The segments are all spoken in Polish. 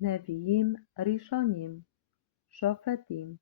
Neviim Rishonim Shofetim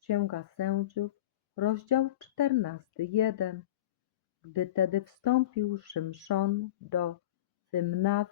Księga Sędziów rozdział czternasty jeden Gdy tedy wstąpił Szymszon do Tymnaw,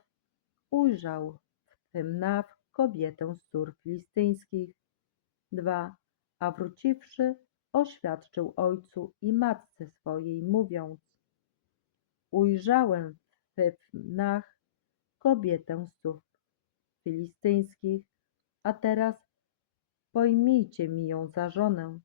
ujrzał w Tymnaw kobietę z cór filistyńskich. Dwa, A wróciwszy, oświadczył ojcu i matce swojej, mówiąc Ujrzałem w Tymnach kobietę z cór filistyńskich, a teraz pojmijcie mi ją za żonę.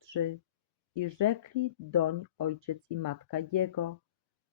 Trzy. I rzekli doń ojciec i matka jego,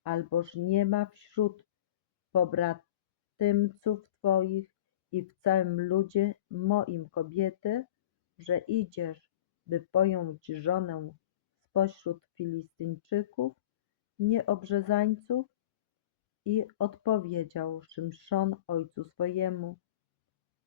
alboż nie ma wśród pobratymców twoich i w całym ludzie moim kobiety, że idziesz, by pojąć żonę spośród Filistyńczyków, nieobrzezańców? I odpowiedział Szymszon ojcu swojemu,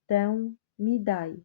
tę mi daj,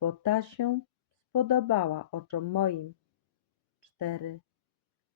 bo ta się spodobała oczom moim. Cztery.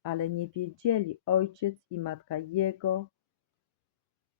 Ale nie wiedzieli ojciec i matka jego,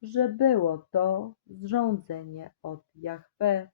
że było to zrządzenie od Jahwe,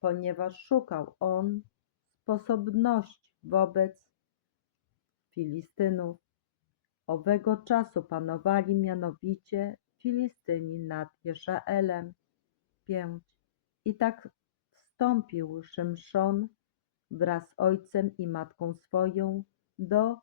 ponieważ szukał on sposobności wobec Filistynów. Owego czasu panowali mianowicie Filistyni nad Jeszaelem. Pięć. I tak wstąpił Szymszon wraz z ojcem i matką swoją do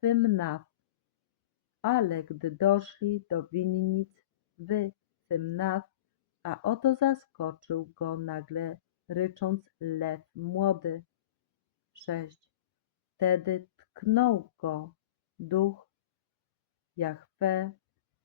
Tymnaw. Ale gdy doszli do winnic w Tymnaw, a oto zaskoczył go nagle rycząc lew młody. Sześć. Wtedy tknął go duch Jahwe,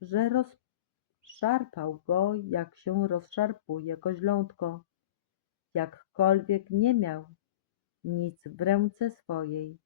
że rozszarpał go, jak się rozszarpuje koźlątko, jakkolwiek nie miał nic w ręce swojej.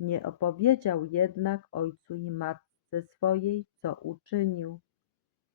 Nie opowiedział jednak ojcu i matce swojej, co uczynił.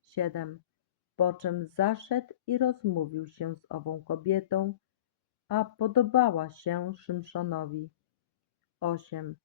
Siedem. Po czym zaszedł i rozmówił się z ową kobietą, a podobała się Szymszonowi. Osiem.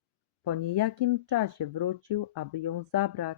Po niejakim czasie wrócił, aby ją zabrać.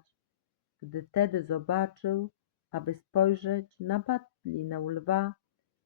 Gdy tedy zobaczył, aby spojrzeć na padlinę lwa,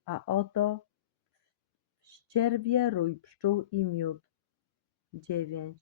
a oto w ścierwie rój pszczół i miód. Dziewięć.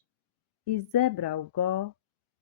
I zebrał go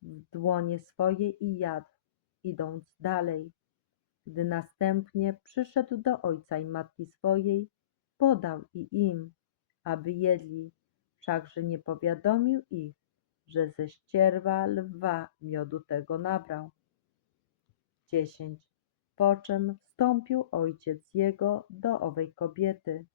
w dłonie swoje i jadł, idąc dalej. Gdy następnie przyszedł do ojca i matki swojej, podał i im, aby jedli, wszakże nie powiadomił ich, że ze ścierwa lwa miodu tego nabrał. Dziesięć. Po czym wstąpił ojciec jego do owej kobiety.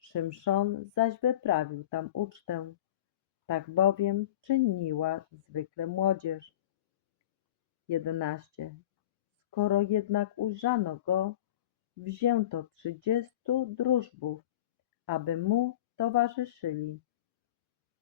Szymszon zaś wyprawił tam ucztę. Tak bowiem czyniła zwykle młodzież. Jedenaście. Skoro jednak ujrzano go, wzięto trzydziestu drużbów, aby mu towarzyszyli.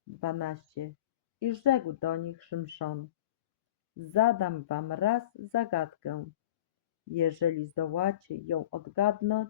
Dwanaście. I rzekł do nich Szymszon, zadam wam raz zagadkę. Jeżeli zdołacie ją odgadnąć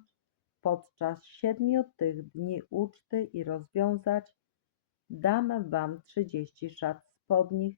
podczas siedmiu tych dni uczty i rozwiązać, dam wam trzydzieści szat spodnich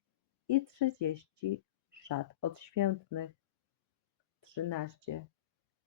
i trzydzieści szat odświętnych. Trzynaście.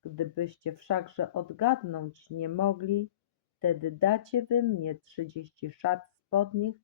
Gdybyście wszakże odgadnąć nie mogli, wtedy dacie wy mnie trzydzieści szat spodnich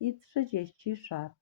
i trzydzieści szat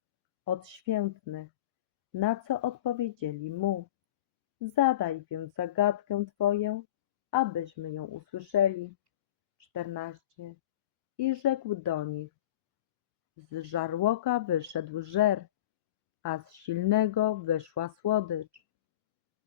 odświętnych. Na co odpowiedzieli mu? Zadaj więc zagadkę twoją, abyśmy ją usłyszeli. Czternaście. I rzekł do nich, z żarłoka wyszedł żer, a z silnego wyszła słodycz.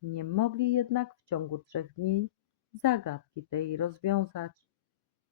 Nie mogli jednak w ciągu trzech dni zagadki tej rozwiązać.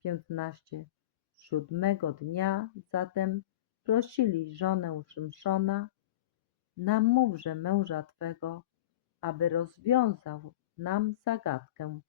Piętnaście. Siódmego dnia zatem prosili żonę Szymszona, namówże męża twego, aby rozwiązał nam zagadkę,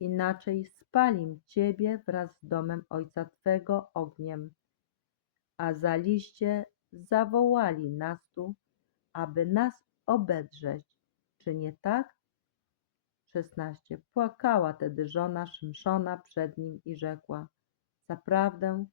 inaczej spalim ciebie wraz z domem ojca twego ogniem. A zaliście zawołali nas tu, aby nas obedrzeć, czy nie tak? Szesnaście. Płakała tedy żona Szymszona przed nim i rzekła, zaprawdę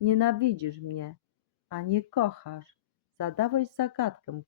nienawidzisz mnie, a nie kochasz. Zadałeś zagadkę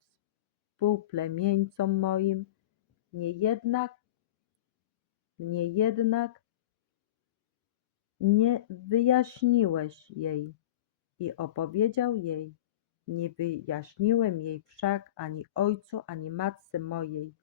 współplemieńcom moim, nie jednak mnie jednak nie wyjaśniłeś jej. I opowiedział jej. Nie wyjaśniłem jej wszak ani ojcu, ani matce mojej,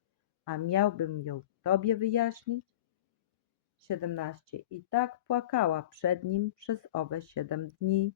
a miałbym ją tobie wyjaśnić? 17. I tak płakała przed nim przez owe siedem dni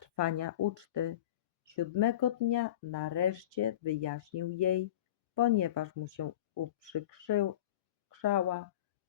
trwania uczty. Siódmego dnia nareszcie wyjaśnił jej, ponieważ mu się uprzykrzała,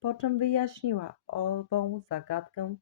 po czym wyjaśniła ową zagadkę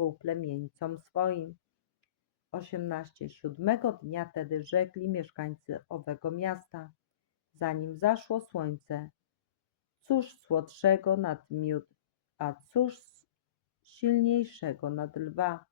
współplemieńcom swoim. 18. Siódmego dnia tedy rzekli mieszkańcy owego miasta, zanim zaszło słońce, cóż słodszego nad miód, a cóż silniejszego nad lwa.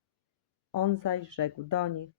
On zaś rzekł do nich,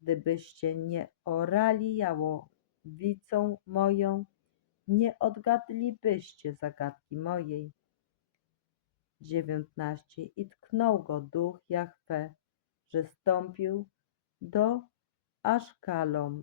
gdybyście nie orali jałowicą moją, nie odgadlibyście zagadki mojej. 19. I tknął go duch Jahwe, że stąpił do Aszkalonu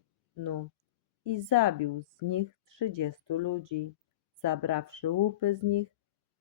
i zabił z nich trzydziestu ludzi. Zabrawszy łupy z nich,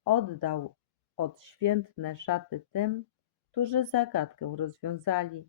oddał odświętne szaty tym, którzy zagadkę rozwiązali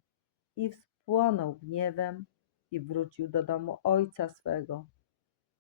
i wspłonął gniewem i wrócił do domu ojca swego.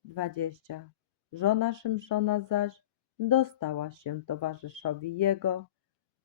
20. Żona Szymszona zaś dostała się towarzyszowi jego,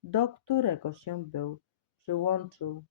do którego się był przyłączył.